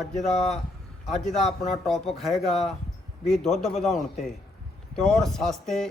ਅੱਜ ਦਾ ਅੱਜ ਦਾ ਆਪਣਾ ਟੌਪਿਕ ਹੈਗਾ ਵੀ ਦੁੱਧ ਵਧਾਉਣ ਤੇ ਤੇ ਔਰ ਸਸਤੇ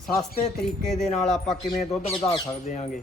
ਸਸਤੇ ਤਰੀਕੇ ਦੇ ਨਾਲ ਆਪਾਂ ਕਿਵੇਂ ਦੁੱਧ ਵਧਾ ਸਕਦੇ ਆਂਗੇ।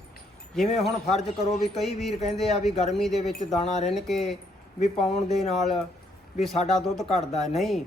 ਜਿਵੇਂ ਹੁਣ ਫਰਜ਼ ਕਰੋ ਵੀ ਕਈ ਵੀਰ ਕਹਿੰਦੇ ਆ ਵੀ ਗਰਮੀ ਦੇ ਵਿੱਚ ਦਾਣਾ ਰਿੰਨ ਕੇ ਵੀ ਪਾਉਣ ਦੇ ਨਾਲ ਵੀ ਸਾਡਾ ਦੁੱਧ ਘਟਦਾ ਨਹੀਂ,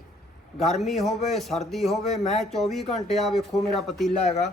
ਗਰਮੀ ਹੋਵੇ, ਸਰਦੀ ਹੋਵੇ, ਮੈਂ 24 ਘੰਟੇ ਆ ਵੇਖੋ ਮੇਰਾ ਪਤੀਲਾ ਹੈਗਾ।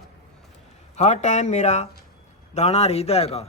ਹਰ ਟਾਈਮ ਮੇਰਾ ਦਾਣਾ ਰੀਦਾ ਹੈਗਾ।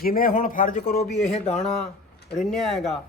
ਜਿਵੇਂ ਹੁਣ ਫਰਜ਼ ਕਰੋ ਵੀ ਇਹ ਦਾਣਾ ਰਿੰਨਿਆ ਹੈਗਾ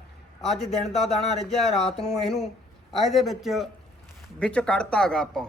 ਅੱਜ ਦਿਨ ਦਾ ਦਾਣਾ ਰਿੱਝਿਆ, ਰਾਤ ਨੂੰ ਇਹਨੂੰ ਇਹਦੇ ਵਿੱਚ ਵਿੱਚ ਕੱਢਤਾ ਹੈਗਾ ਆਪਾਂ।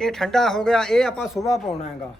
ਇਹ ਠੰਡਾ ਹੋ ਗਿਆ, ਇਹ ਆਪਾਂ ਸਵੇਰ ਪਾਉਣਾ ਹੈਗਾ।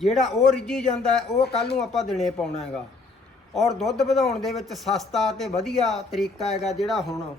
ਜਿਹੜਾ ਉਹ ਰਿੱਝੀ ਜਾਂਦਾ, ਉਹ ਕੱਲ ਨੂੰ ਆਪਾਂ ਦਿਨੇ ਪਾਉਣਾ ਹੈਗਾ। ਔਰ ਦੁੱਧ ਵਧਾਉਣ ਦੇ ਵਿੱਚ ਸਸਤਾ ਤੇ ਵਧੀਆ ਤਰੀਕਾ ਹੈਗਾ ਜਿਹੜਾ ਹੁਣ,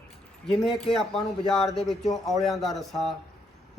ਜਿਵੇਂ ਕਿ ਆਪਾਂ ਨੂੰ ਬਾਜ਼ਾਰ ਦੇ ਵਿੱਚੋਂ ਔਲਿਆਂ ਦਾ ਰਸਾ,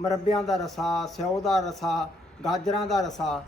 ਮਰੱਬਿਆਂ ਦਾ ਰਸਾ, ਸਿਉ ਦਾ ਰਸਾ, ਗਾਜਰਾਂ ਦਾ ਰਸਾ,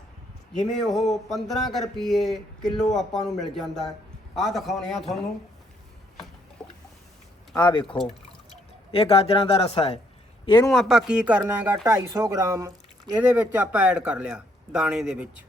ਜਿਵੇਂ ਉਹ 15 ਕੁ ਰੁਪਏ ਕਿਲੋ ਆਪਾਂ ਨੂੰ ਮਿਲ ਜਾਂਦਾ। ਹੈ ਆਹ ਦਿਖਾਉਣੇ ਆ ਤੁਹਾਨੂੰ। ਆਹ ਵੇਖੋ, ਇਹ ਗਾਜਰਾਂ ਦਾ ਰਸਾ ਹੈ। ਇਹਨੂੰ ਆਪਾਂ ਕੀ ਕਰਨਾ ਹੈਗਾ? 250 ਗ੍ਰਾਮ ਇਹਦੇ ਵਿੱਚ ਆਪਾਂ ਐਡ ਕਰ ਲਿਆ, ਦਾਣੇ ਦੇ ਵਿੱਚ।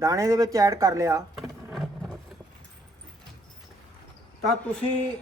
ਦਾਣੇ ਦੇ ਵਿੱਚ ਐਡ ਕਰ ਲਿਆ। ਤਾਂ ਤੁਸੀਂ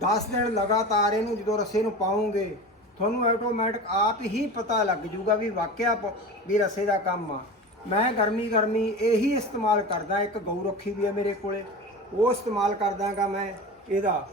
10 ਦਿਨ ਲਗਾਤਾਰ ਇਹਨੂੰ ਜਦੋਂ ਰਸੇ ਨੂੰ ਪਾਉਂਗੇ ਤੁਹਾਨੂੰ ਆਟੋਮੈਟਿਕ ਆਪ ਹੀ ਪਤਾ ਲੱਗ ਜੂਗਾ ਵੀ ਵਾਕਿਆ ਪ- ਵੀ ਰਸੇ ਦਾ ਕੰਮ ਆ। ਮੈਂ ਗਰਮੀ ਗਰਮੀ ਇਹੀ ਇਸਤੇਮਾਲ ਕਰਦਾ, ਇੱਕ ਗਊ ਰੱਖੀ ਵੀ ਹੈ ਮੇਰੇ ਕੋਲੇ। ਉਹ ਇਸਤੇਮਾਲ ਕਰਦਾਗਾ ਮੈਂ ਇਹਦਾ।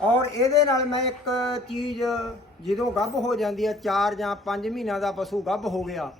ਔਰ ਇਹਦੇ ਨਾਲ ਮੈਂ ਇੱਕ ਚੀਜ਼ ਜਦੋਂ ਗੱਭ ਹੋ ਜਾਂਦੀ ਹੈ 4 ਜਾਂ 5 ਮਹੀਨਿਆਂ ਦਾ ਪਸ਼ੂ ਗੱਭ ਹੋ ਗਿਆ,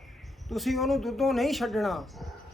ਤੁਸੀਂ ਉਹਨੂੰ ਦੁੱਧੋਂ ਨਹੀਂ ਛੱਡਣਾ।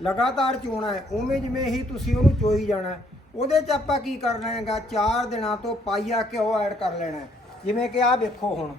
ਲਗਾਤਾਰ ਚੋਣਾ ਹੈ, ਉਵੇਂ ਜਿਵੇਂ ਹੀ ਤੁਸੀਂ ਉਹਨੂੰ ਚੋਈ ਜਾਣਾ ਉਹਦੇ 'ਚ ਆਪਾਂ ਕੀ ਕਰਨਾ ਹੈਗਾ 4 ਦਿਨਾਂ ਤੋਂ ਪਾਈਆ ਘਿਓ ਐਡ ਕਰ ਲੈਣਾ ਜਿਵੇਂ ਕਿ ਆਹ ਵੇਖੋ ਹੁਣ,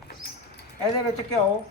ਇਹਦੇ ਵਿੱਚ ਘਿਓ,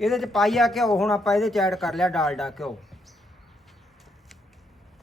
ਇਹਦੇ 'ਚ ਪਾਈਆ ਘਿਓ ਹੁਣ ਆਪਾਂ ਇਹਦੇ 'ਚ ਐਡ ਕਰ ਲਿਆ, ਡਾਲਡਾ ਘਿਓ।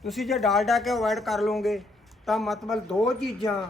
ਤੁਸੀਂ ਜੇ ਡਾਲਡਾ ਘਿਓ ਐਡ ਕਰ ਲਓਗੇ, ਤਾਂ ਮਤਲਬ ਦੋ ਚੀਜ਼ਾਂ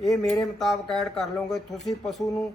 ਇਹ ਮੇਰੇ ਮੁਤਾਬਕ ਐਡ ਕਰ ਲਓਗੇ। ਤੁਸੀਂ ਪਸ਼ੂ ਨੂੰ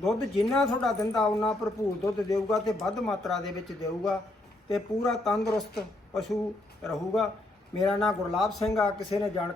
ਦੁੱਧ ਜਿੰਨਾ ਤੁਹਾਡਾ ਦਿੰਦਾ ਉਹਨਾਂ ਭਰਪੂਰ ਦੁੱਧ ਦੇਊਗਾ ਤੇ ਵੱਧ ਮਾਤਰਾ ਦੇ ਵਿੱਚ ਦੇਊਗਾ ਤੇ ਪੂਰਾ ਤੰਦਰੁਸਤ ਪਸ਼ੂ ਰਹੂਗਾ। ਮੇਰਾ ਨਾਮ ਗੁਰਲਾਬ ਸਿੰਘ ਆ, ਕਿਸੇ ਨੇ ਜਾਣ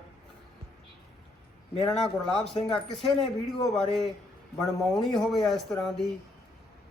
ਮੇਰਾ ਨਾਮ ਗੁਰਲਾਬ ਸਿੰਘ ਆ, ਕਿਸੇ ਨੇ ਵੀਡੀਓ ਬਾਰੇ ਬਣਵਾਉਣੀ ਹੋਵੇ ਇਸ ਤਰ੍ਹਾਂ ਦੀ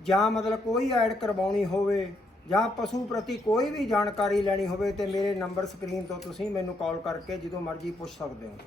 ਜਾਂ ਮਤਲਬ ਕੋਈ ਐਡ ਕਰਵਾਉਣੀ ਹੋਵੇ ਜਾਂ ਪਸ਼ੂ ਪ੍ਰਤੀ ਕੋਈ ਵੀ ਜਾਣਕਾਰੀ ਲੈਣੀ ਹੋਵੇ ਤੇ ਮੇਰੇ ਨੰਬਰ ਸਕਰੀਨ ਤੋਂ ਤੁਸੀਂ ਮੈਨੂੰ ਕਾਲ ਕਰਕੇ ਜਦੋਂ ਮਰਜ਼ੀ ਪੁੱਛ ਸਕਦੇ ਹੋ।